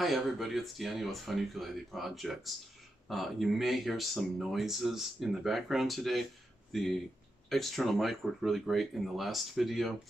Hi everybody, it's Danny with Fun Ukulele Projects. Uh, you may hear some noises in the background today. The external mic worked really great in the last video,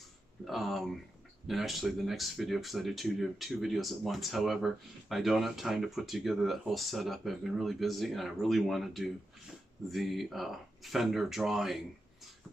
um, and actually the next video because I did two, two videos at once. However, I don't have time to put together that whole setup. I've been really busy and I really want to do the uh, Fender drawing.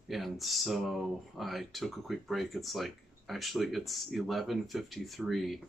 And so I took a quick break. It's like, actually it's 11.53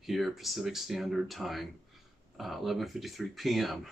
here Pacific Standard Time, uh, 11:53 p.m.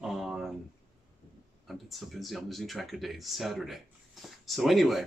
on. I've been so busy, I'm losing track of days. Saturday. So anyway,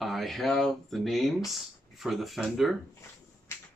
I have the names for the Fender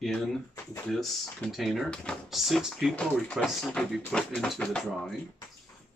in this container. Six people requested to be put into the drawing.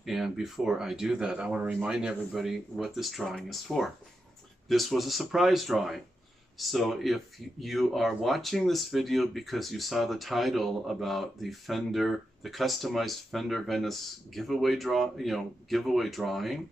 And before I do that, I want to remind everybody what this drawing is for. This was a surprise drawing. So if you are watching this video because you saw the title about the Fender, the customized Fender Venice giveaway draw, you know, giveaway drawing,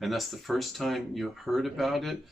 and that's the first time you heard about it,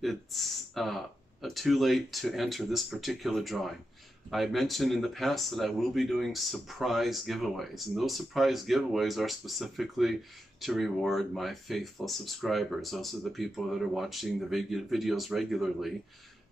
it's uh, too late to enter this particular drawing. I mentioned in the past that I will be doing surprise giveaways, and those surprise giveaways are specifically to reward my faithful subscribers. Those are the people that are watching the videos regularly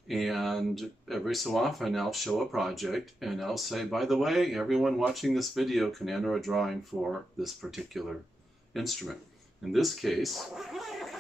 and every so often I'll show a project and I'll say, by the way, everyone watching this video can enter a drawing for this particular instrument. In this case,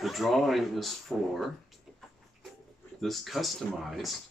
the drawing is for this customized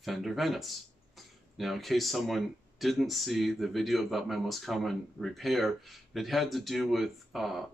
Fender Venice. Now, in case someone didn't see the video about my most common repair, it had to do with uh,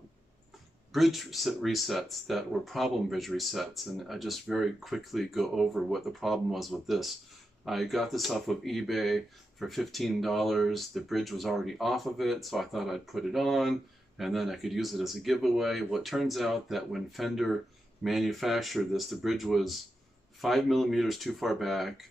bridge resets that were problem bridge resets and I just very quickly go over what the problem was with this. I got this off of eBay for $15. The bridge was already off of it so I thought I'd put it on and then I could use it as a giveaway. What turns out that when Fender manufactured this the bridge was 5 millimeters too far back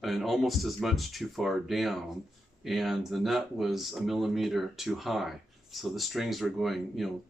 and almost as much too far down and the nut was a millimeter too high. So the strings were going, you know,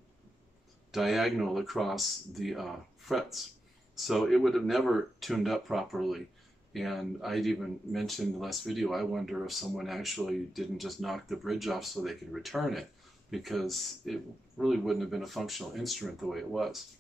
diagonal across the uh, frets. So it would have never tuned up properly. And I'd even mentioned in the last video, I wonder if someone actually didn't just knock the bridge off so they could return it, because it really wouldn't have been a functional instrument the way it was.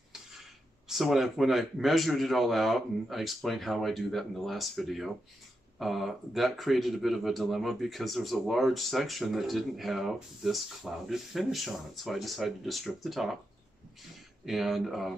So when I, when I measured it all out, and I explained how I do that in the last video, uh, that created a bit of a dilemma because there was a large section that didn't have this clouded finish on it. So I decided to strip the top and uh,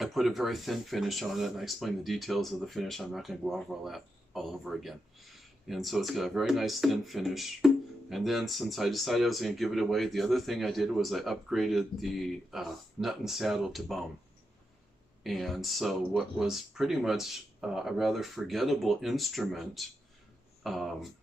I put a very thin finish on it, and I explained the details of the finish. I'm not going to go over all that all over again. And so it's got a very nice thin finish. And then since I decided I was going to give it away, the other thing I did was I upgraded the uh, nut and saddle to bone. And so what was pretty much uh, a rather forgettable instrument um,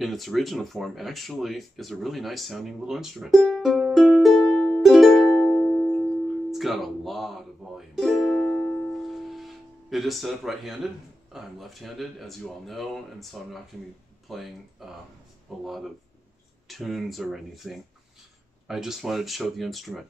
in its original form actually is a really nice sounding little instrument. It's got a lot of volume. It is set up right-handed. I'm left-handed, as you all know, and so I'm not going to be playing um, a lot of tunes or anything. I just wanted to show the instrument.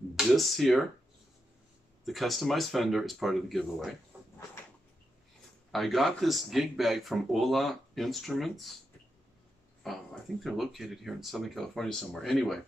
This here, the customized Fender, is part of the giveaway. I got this gig bag from Ola Instruments. Uh, I think they're located here in Southern California somewhere. Anyway,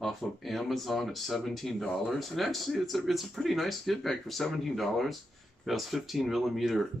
off of Amazon at $17. And actually, it's a, it's a pretty nice gift bag for $17. It has 15 millimeter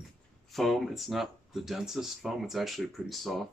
foam. It's not the densest foam. It's actually pretty soft,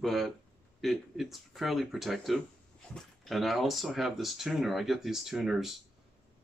but it, it's fairly protective. And I also have this tuner. I get these tuners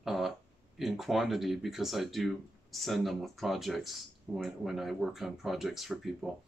uh, in quantity because I do send them with projects when, when I work on projects for people.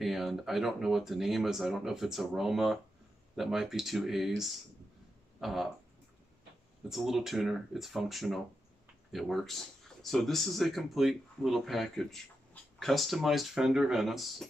And I don't know what the name is. I don't know if it's Aroma. That might be two A's. Uh, it's a little tuner, it's functional, it works. So this is a complete little package. Customized Fender Venice,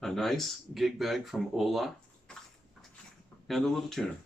a nice gig bag from Ola, and a little tuner.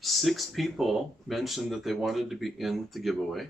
Six people mentioned that they wanted to be in the giveaway.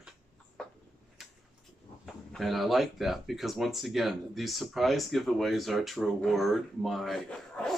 And I like that because once again, these surprise giveaways are to reward my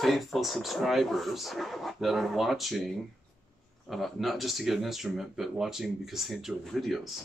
faithful subscribers that are watching, uh, not just to get an instrument, but watching because they enjoy the videos.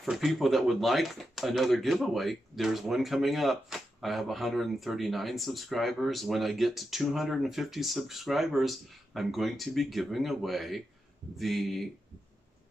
for people that would like another giveaway, there's one coming up. I have 139 subscribers. When I get to 250 subscribers, I'm going to be giving away the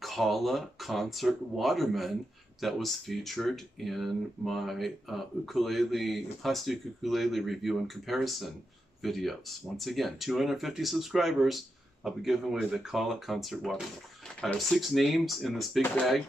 Kala Concert Waterman that was featured in my uh, ukulele, plastic ukulele review and comparison videos. Once again, 250 subscribers, I'll be giving away the Kala Concert Waterman. I have six names in this big bag.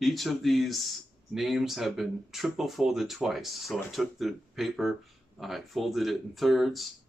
Each of these names have been triple folded twice. So I took the paper, I folded it in thirds,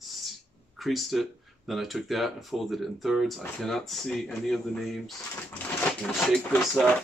creased it, then I took that and folded it in thirds. I cannot see any of the names. I'm going to shake this up.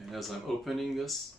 And as I'm opening this,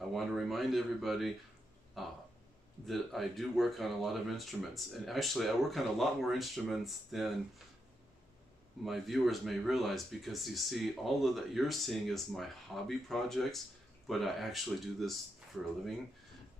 I want to remind everybody uh, that I do work on a lot of instruments. And actually, I work on a lot more instruments than my viewers may realize because you see, all of that you're seeing is my hobby projects, but I actually do this for a living.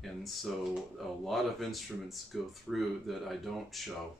And so a lot of instruments go through that I don't show.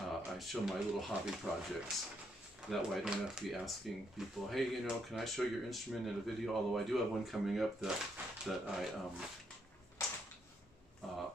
Uh, I show my little hobby projects. That way I don't have to be asking people, hey, you know, can I show your instrument in a video? Although I do have one coming up that, that I, um, uh,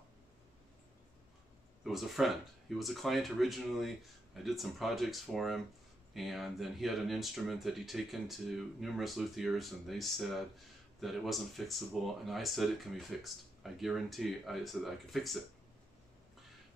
it was a friend. He was a client originally. I did some projects for him. And then he had an instrument that he'd taken to numerous luthiers and they said that it wasn't fixable. And I said it can be fixed. I guarantee, I said I could fix it.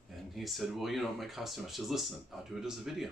And he said, well, you know, it might cost too much. Just listen, I'll do it as a video.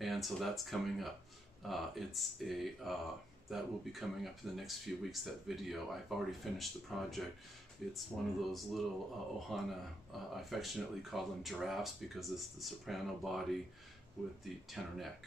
And so that's coming up. Uh, it's a, uh, that will be coming up in the next few weeks, that video. I've already finished the project. It's one of those little uh, Ohana, uh, I affectionately call them giraffes because it's the soprano body with the tenor neck.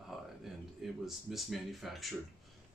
Uh, and it was mismanufactured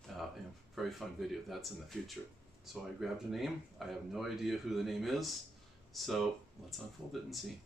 uh, in a very fun video. That's in the future. So I grabbed a name. I have no idea who the name is. So let's unfold it and see.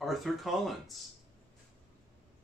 Arthur Collins.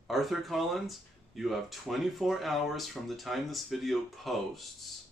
Arthur Collins, you have 24 hours from the time this video posts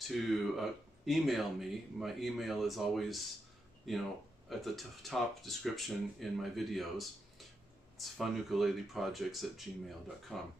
to uh, email me. My email is always, you know, at the top description in my videos. It's funukuleleprojects at gmail.com.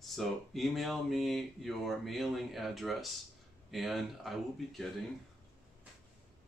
So email me your mailing address and I will be getting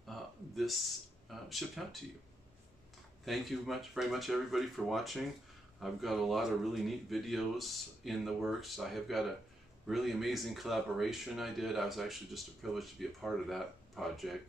uh, this uh, shipped out to you. Thank you much, very much everybody for watching. I've got a lot of really neat videos in the works. I have got a really amazing collaboration I did. I was actually just a privilege to be a part of that project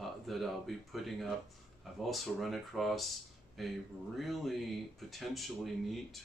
uh, that I'll be putting up. I've also run across a really potentially neat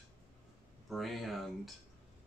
brand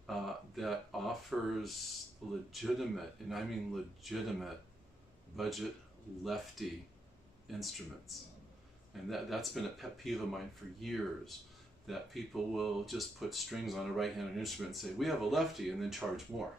uh, that offers legitimate, and I mean legitimate, budget lefty instruments. And that, that's been a pet peeve of mine for years, that people will just put strings on a right-handed instrument and say, we have a lefty, and then charge more.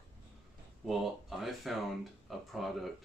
Well, I found a product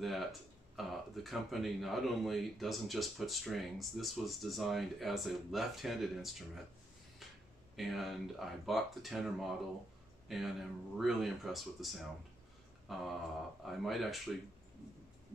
that uh, the company not only doesn't just put strings, this was designed as a left-handed instrument, and I bought the tenor model and am really impressed with the sound. Uh, I might actually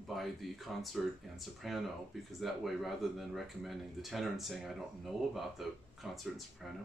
buy the concert and soprano because that way rather than recommending the tenor and saying I don't know about the concert and soprano,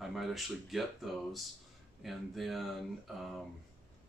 I might actually get those and then um,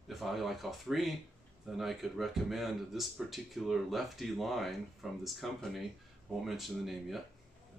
if I like all three, then I could recommend this particular lefty line from this company. I won't mention the name yet.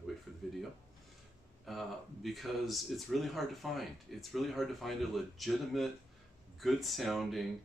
I'll wait for the video. Uh, because it's really hard to find. It's really hard to find a legitimate, good sounding,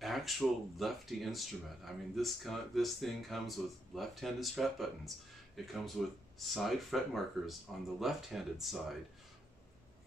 actual lefty instrument. I mean, this this thing comes with left-handed strap buttons. It comes with side fret markers on the left-handed side,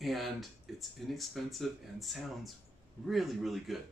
and it's inexpensive and sounds really, really good.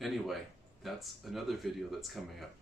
Anyway, that's another video that's coming up.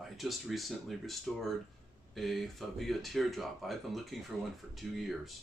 I just recently restored a Favilla teardrop. I've been looking for one for two years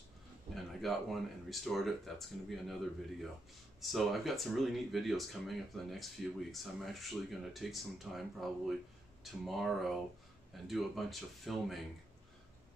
and I got one and restored it. That's going to be another video. So I've got some really neat videos coming up in the next few weeks. I'm actually going to take some time probably tomorrow and do a bunch of filming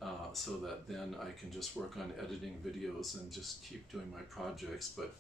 uh, so that then I can just work on editing videos and just keep doing my projects. But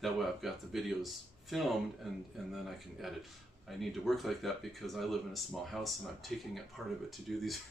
that way I've got the videos filmed and, and then I can edit. I need to work like that because I live in a small house and I'm taking up part of it to do these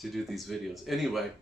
to do these videos. Anyway,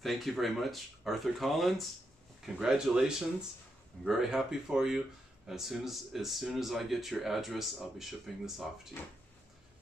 thank you very much, Arthur Collins. Congratulations. I'm very happy for you. As soon as as soon as I get your address, I'll be shipping this off to you.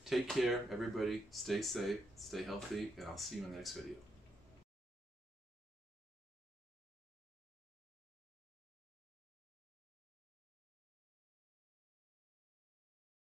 Take care, everybody. Stay safe, stay healthy, and I'll see you in the next video.